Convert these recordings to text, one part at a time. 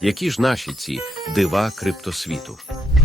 Які ж наші ці дива криптосвіту?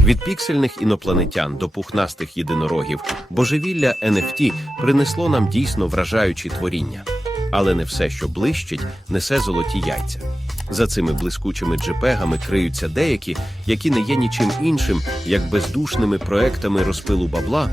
Від піксельних інопланетян до пухнастих єдинорогів божевілля NFT принесло нам дійсно вражаючі творіння. Але не все, що блищить, несе золоті яйця. За цими блискучими джепегами криються деякі, які не є нічим іншим, як бездушними проектами розпилу бабла.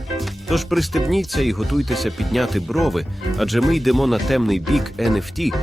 Тож пристебніться і готуйтеся підняти брови, адже ми йдемо на темний бік NFT,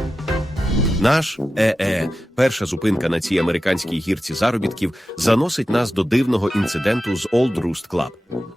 наш ЕЕ, перша зупинка на цій американській гірці заробітків, заносить нас до дивного інциденту з Old Roost Club.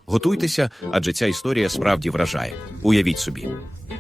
Готуйтеся, адже ця історія справді вражає. Уявіть собі,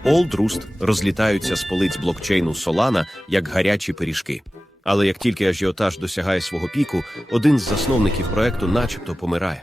Old Roost розлітаються з полиць блокчейну Solana як гарячі пиріжки. Але як тільки ажіотаж досягає свого піку, один з засновників проекту начебто помирає.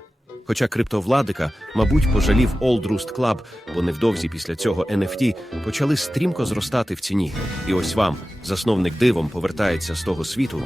Хоча криптовладика, мабуть, пожалів Old Roost Club, бо невдовзі після цього NFT почали стрімко зростати в ціні. І ось вам, засновник дивом, повертається з того світу.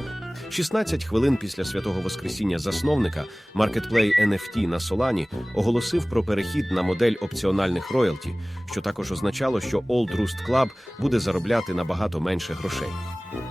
16 хвилин після святого Воскресіння засновника маркетплей NFT на Солані оголосив про перехід на модель опціональних роялті, що також означало, що Old Roost Club буде заробляти набагато менше грошей.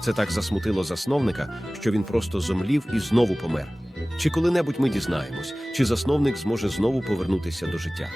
Це так засмутило засновника, що він просто зомлів і знову помер. Чи коли-небудь ми дізнаємось, чи засновник зможе знову повернутися до життя?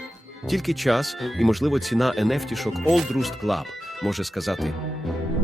Тільки час і, можливо, ціна NFT-шок Old Roost Club може сказати.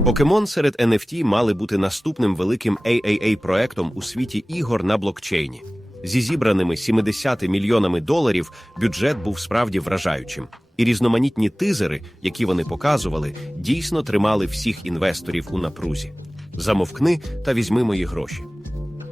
Покемон серед NFT мали бути наступним великим AAA-проектом у світі ігор на блокчейні. Зі зібраними 70 мільйонами доларів бюджет був справді вражаючим. І різноманітні тизери, які вони показували, дійсно тримали всіх інвесторів у напрузі. Замовкни та візьми мої гроші.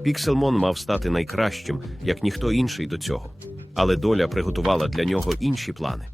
Пікселмон мав стати найкращим, як ніхто інший до цього. Але доля приготувала для нього інші плани.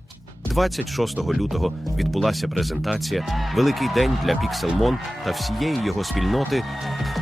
26 лютого відбулася презентація, великий день для Пікселмон та всієї його спільноти.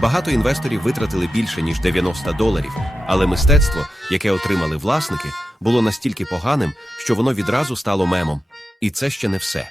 Багато інвесторів витратили більше ніж 90 доларів, але мистецтво, яке отримали власники, було настільки поганим, що воно відразу стало мемом. І це ще не все.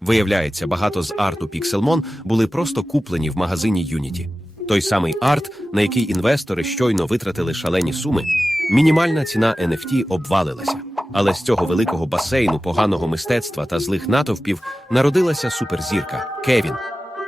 Виявляється, багато з арту Pixelmon були просто куплені в магазині Unity. Той самий арт, на який інвестори щойно витратили шалені суми, мінімальна ціна NFT обвалилася. Але з цього великого басейну поганого мистецтва та злих натовпів народилася суперзірка Кевін.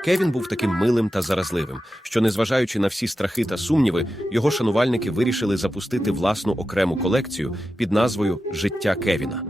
Кевін був таким милим та заразливим, що, незважаючи на всі страхи та сумніви, його шанувальники вирішили запустити власну окрему колекцію під назвою Життя Кевіна.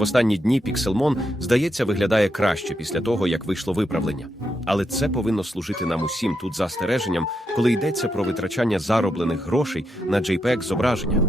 В останні дні Пікселмон, здається, виглядає краще після того, як вийшло виправлення. Але це повинно служити нам усім тут застереженням, коли йдеться про витрачання зароблених грошей на JPEG зображення.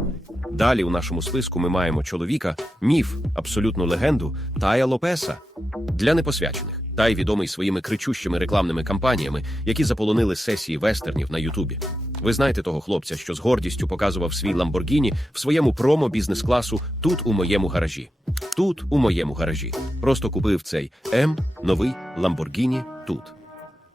Далі у нашому списку ми маємо чоловіка, міф, абсолютну легенду Тая Лопеса. Для непосвячених Тай відомий своїми кричущими рекламними кампаніями, які заполонили сесії вестернів на Ютубі. Ви знаєте того хлопця, що з гордістю показував свій Ламборгіні в своєму промо бізнес-класу тут у моєму гаражі. Тут у моєму гаражі. Просто купив цей М новий Ламборгіні тут.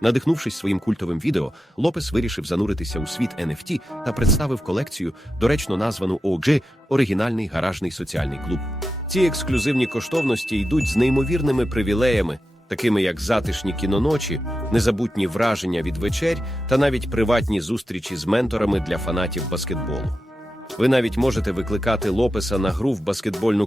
Надихнувшись своїм культовим відео, Лопес вирішив зануритися у світ NFT та представив колекцію, доречно названу OG – оригінальний гаражний соціальний клуб. Ці ексклюзивні коштовності йдуть з неймовірними привілеями, такими як затишні кіноночі, незабутні враження від вечерь та навіть приватні зустрічі з менторами для фанатів баскетболу. Ви навіть можете викликати Лопеса на гру в баскетбольну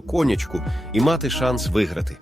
конячку і мати шанс виграти.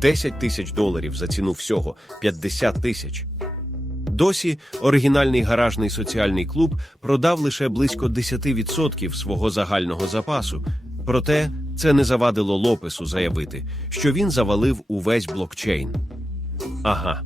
10 тисяч доларів за ціну всього 50 тисяч. Досі оригінальний гаражний соціальний клуб продав лише близько 10% свого загального запасу. Проте це не завадило Лопесу заявити, що він завалив увесь блокчейн. Ага.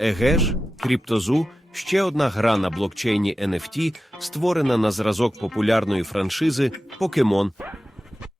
Еге ж, Кріптозу ще одна гра на блокчейні NFT, створена на зразок популярної франшизи Покемон.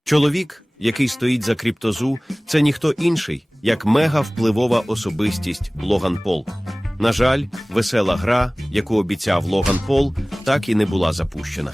Чоловік, який стоїть за Кріптозу, це ніхто інший, як мега впливова особистість Логан Пол. На жаль, весела гра, яку обіцяв Логан Пол, так і не була запущена.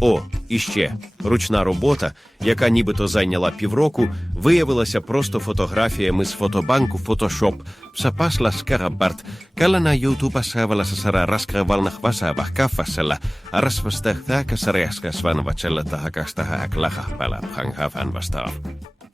О, і ще ручна робота, яка нібито зайняла півроку, виявилася просто фотографіями з фотобанку Photoshop. Псапасла скарабарт, калана ютуба савала сасара раскривальна хваса кафасела, а розпостехтака сареска сванвачела та гакастага аклаха пала пханггафан вастав.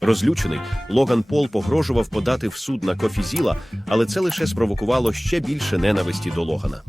Розлючений, Логан Пол погрожував подати в суд на Кофізіла, але це лише спровокувало ще більше ненависті до Логана.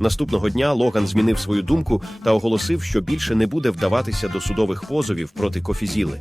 Наступного дня Логан змінив свою думку та оголосив, що більше не буде вдаватися до судових позовів проти Кофізіли.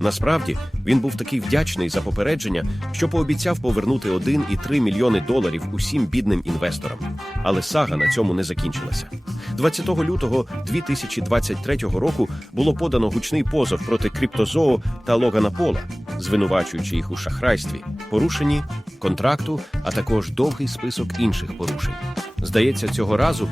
Насправді він був такий вдячний за попередження, що пообіцяв повернути 1,3 мільйони доларів усім бідним інвесторам. Але сага на цьому не закінчилася. 20 лютого 2023 року було подано гучний позов проти Криптозоо та Логана Пола, звинувачуючи їх у шахрайстві, порушенні контракту, а також довгий список інших порушень. Здається, цього разу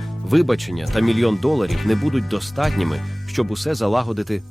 вибачення та мільйон доларів не будуть достатніми, щоб усе залагодити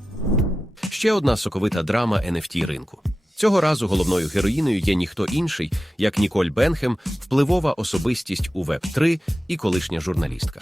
Ще одна соковита драма NFT ринку. Цього разу головною героїною є ніхто інший, як Ніколь Бенхем, впливова особистість у Web3 і колишня журналістка.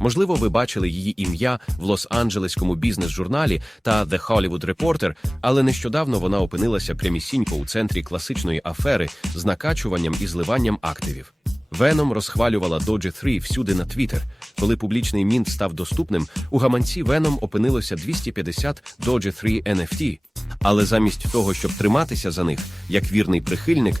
Можливо, ви бачили її ім'я в Лос-Анджелеському бізнес-журналі та The Hollywood Reporter, але нещодавно вона опинилася прямісінько у центрі класичної афери з накачуванням і зливанням активів. Веном розхвалювала Doge 3 всюди на Twitter. Коли публічний мінт став доступним, у гаманці Веном опинилося 250 Doge 3 NFT. Але замість того, щоб триматися за них, як вірний прихильник,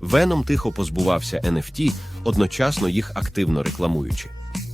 Веном тихо позбувався NFT, одночасно їх активно рекламуючи.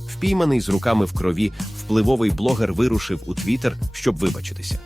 Впійманий з руками в крові, впливовий блогер вирушив у Твіттер, щоб вибачитися.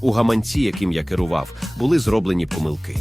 У гаманці, яким я керував, були зроблені помилки.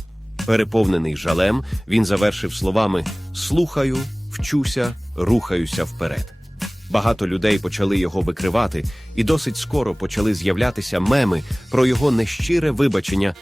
Переповнений жалем, він завершив словами Слухаю, вчуся, рухаюся вперед. Багато людей почали його викривати, і досить скоро почали з'являтися меми про його нещире вибачення.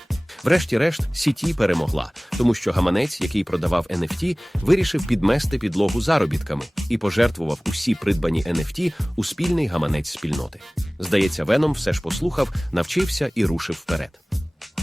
Врешті-решт, сіті перемогла, тому що гаманець, який продавав NFT, вирішив підмести підлогу заробітками і пожертвував усі придбані NFT у спільний гаманець спільноти. Здається, Веном все ж послухав, навчився і рушив вперед.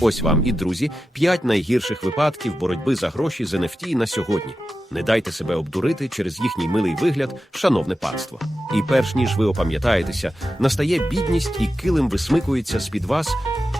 Ось вам і друзі, п'ять найгірших випадків боротьби за гроші з NFT на сьогодні. Не дайте себе обдурити через їхній милий вигляд, шановне панство. І перш ніж ви опам'ятаєтеся, настає бідність і килим висмикується з-під вас.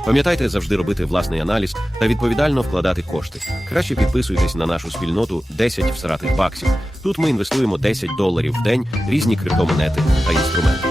Пам'ятайте завжди робити власний аналіз та відповідально вкладати кошти. Краще підписуйтесь на нашу спільноту 10 всратих баксів. Тут ми інвестуємо 10 доларів в день, різні криптомонети та інструменти.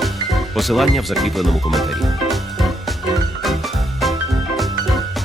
Посилання в закріпленому коментарі.